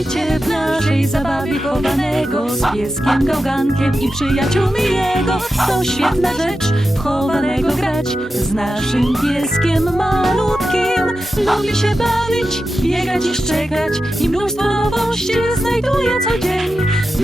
W naszej zabawie chowanego z pieskiem, gałgankiem i przyjaciółmi jego. To świetna rzecz chowanego grać z naszym pieskiem malutkim. Lubi się bawić, biegać i szczekać i mnóstwo nowości znajduje co dzień.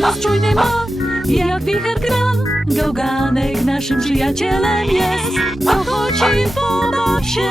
Nos czujny ma, jak wicher gra. Gałganek naszym przyjacielem jest. To chodzi, pobaw się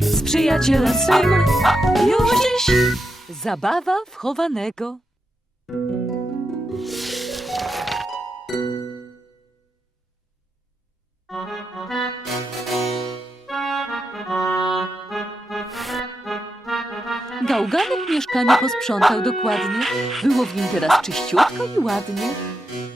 z przyjacielem swym już dziś. Zabawa wchowanego. Gałganek mieszkanie posprzątał dokładnie. Było w nim teraz czyściutko i ładnie.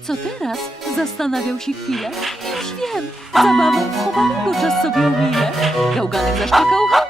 Co teraz? Zastanawiał się chwilę. Już wiem, zabawą wchowanego czas sobie uminę. Gałganek zaszczekał i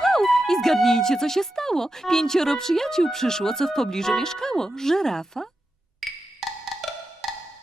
zgadnijcie, co się stało. Pięcioro przyjaciół przyszło, co w pobliżu mieszkało. Żyrafa,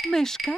myszka,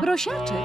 prosiaczek,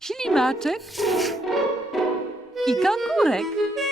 ślimaczek i kangurek.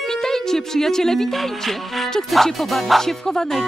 Witajcie, przyjaciele, witajcie. Czy chcecie pobawić się w chowanego?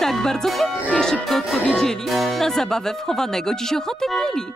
Tak bardzo chętnie szybko odpowiedzieli. Na zabawę w chowanego dziś ochotę mieli.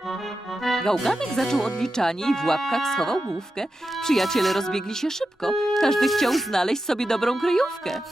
Gałganek zaczął odliczanie i w łapkach schował główkę. Przyjaciele rozbiegli się szybko. Każdy chciał znaleźć sobie dobrą kryjówkę.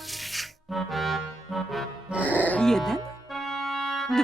Jeden,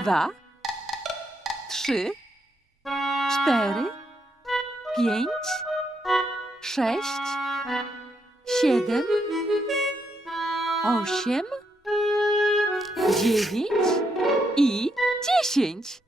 dwa, trzy, cztery, pięć, sześć, siedem, osiem, dziewięć i dziesięć.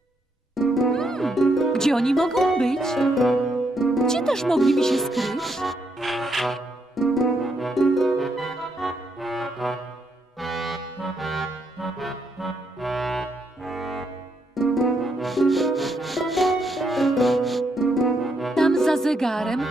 Hmm, gdzie oni mogą być? Gdzie też mogliby się skryć? Tam za zegarem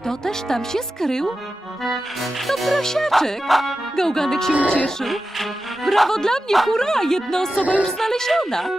kto też tam się skrył? To prosiaczek! Gałganek się ucieszył. Brawo dla mnie, hurra! Jedna osoba już znaleziona!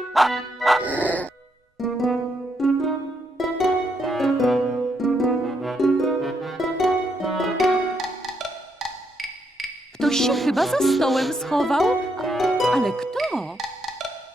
Ktoś się chyba za stołem schował, ale kto?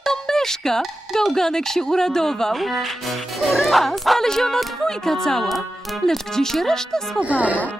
To myszka! Gałganek się uradował. Hurra! Znaleziona dwójka cała! Lecz gdzie się reszta schowała?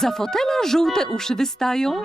Za fotela żółte uszy wystają.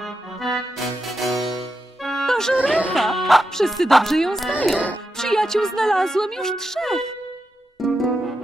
To żyrafa! Wszyscy dobrze ją znają. Przyjaciół znalazłem już trzech.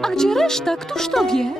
A gdzie reszta? Któż to wie?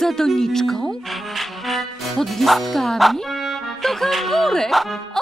Za doniczką? Pod listkami? To kangurek!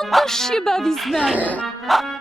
On też się bawi z nami.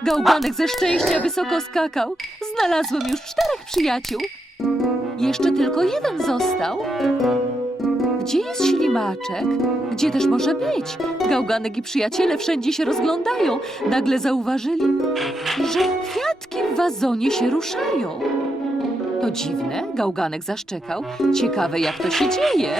Gałganek ze szczęścia wysoko skakał. Znalazłem już czterech przyjaciół. Jeszcze tylko jeden został. Gdzie jest ślimaczek? Gdzie też może być? Gałganek i przyjaciele wszędzie się rozglądają. Nagle zauważyli, że kwiatki w wazonie się ruszają. To dziwne, gałganek zaszczekał. Ciekawe, jak to się dzieje.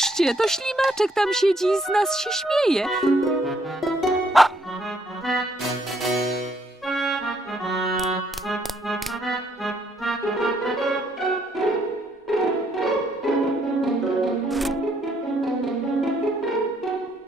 Spójrzcie, to ślimaczek tam siedzi i z nas się śmieje.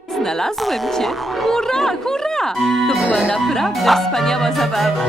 Znalazłem cię! Hurra, hurra! To była naprawdę wspaniała zabawa.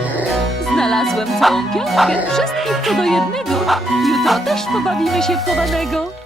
Znalazłem całą piątkę, wszystkich co do jednego. Jutro też pobawimy się w chowanego.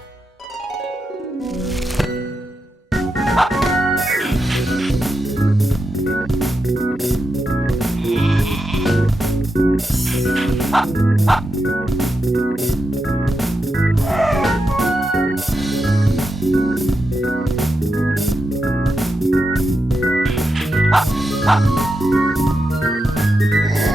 あっ